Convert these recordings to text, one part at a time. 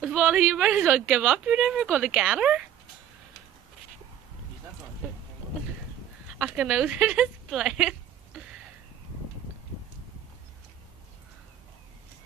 Well, you might as well give up. You're never going to get her. I can know they're just playing.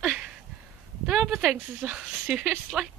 The number thinks it's all serious, like.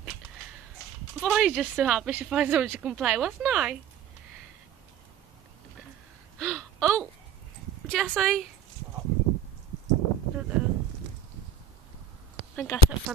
Bonnie's just so happy she finds someone she can play with now. Jessie. Uh-huh. I don't know. I think that's it for